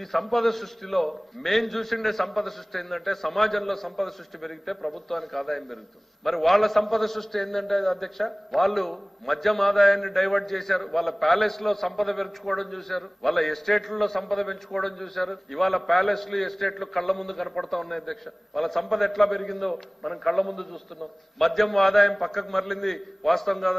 ఈ సంపద సృష్టిలో మేం చూసిండే సంపద సృష్టి ఏంటంటే సమాజంలో సంపద సృష్టి పెరిగితే ప్రభుత్వానికి ఆదాయం పెరుగుతుంది. మరి వాళ్ళ సంపద సృష్టి ఏంటంటే అధ్యక్ష వాళ్ళు మద్యం ఆదాయాన్ని డైవర్ట్ చేశారు వాళ్ళ ప్యాలెస్లో సంపద పెంచుకోవడం చూశారు వాళ్ళ ఎస్టేట్లలో సంపద పెంచుకోవడం చూశారు. ఇవాళ ప్యాలెస్లు ఎస్టేట్లు కళ్ళ ముందు కనపడతా ఉన్నాయి అధ్యక్ష. వాళ్ళ సంపద ఎట్లా పెరిగిందో మనం కళ్ళ ముందు చూస్తున్నాం. మద్యం ఆదాయం పక్కకు మరలింది వాస్తవం కాదా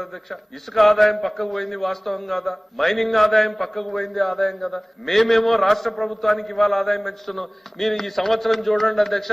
అధ్యక్ష? ఇసుక ఆదాయం పక్కకు పోయింది వాస్తవం కాదా? మైనింగ్ ఆదాయం పక్కకు పోయింది ఆదాయం కదా? మేమేమో రాష్ట్ర ప్రభుత్వానికి ఇవాళ ఆదాయం పెంచుతున్నాం. మీరు ఈ సంవత్సరం చూడండి అధ్యక్ష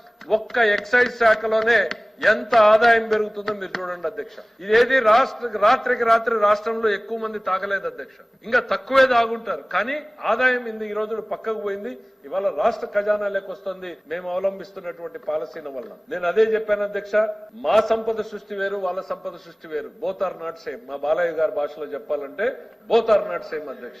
ఒక్క ఎక్సైజ్ శాఖలోనే ఎంత ఆదాయం పెరుగుతుందో మీరు చూడండి అధ్యక్ష. ఇదేది రాష్ట్ర రాత్రికి రాత్రి రాష్ట్రంలో ఎక్కువ మంది తాగలేదు అధ్యక్ష. ఇంకా తక్కువే తాగుంటారు. కానీ ఆదాయం ఇంది ఈ రోజు పక్కకు పోయింది. ఇవాళ రాష్ట్ర ఖజానా వస్తుంది. మేము అవలంబిస్తున్నటువంటి పాలసీల వల్ల నేను అదే చెప్పాను అధ్యక్ష. మా సంపద సృష్టి వేరు వాళ్ళ సంపద సృష్టి వేరు. Both are not same. మా బాలయ్య గారి భాషలో చెప్పాలంటే బోత్ ఆర్ నాట్ సేమ్ అధ్యక్ష.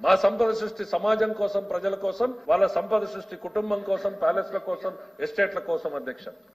మా సంపద సృష్టి సమాజం కోసం ప్రజల కోసం వాళ్ళ సంపద సృష్టి కుటుంబం కోసం ప్యాలెస్ల కోసం ఎస్టేట్ల కోసం అధ్యక్ష.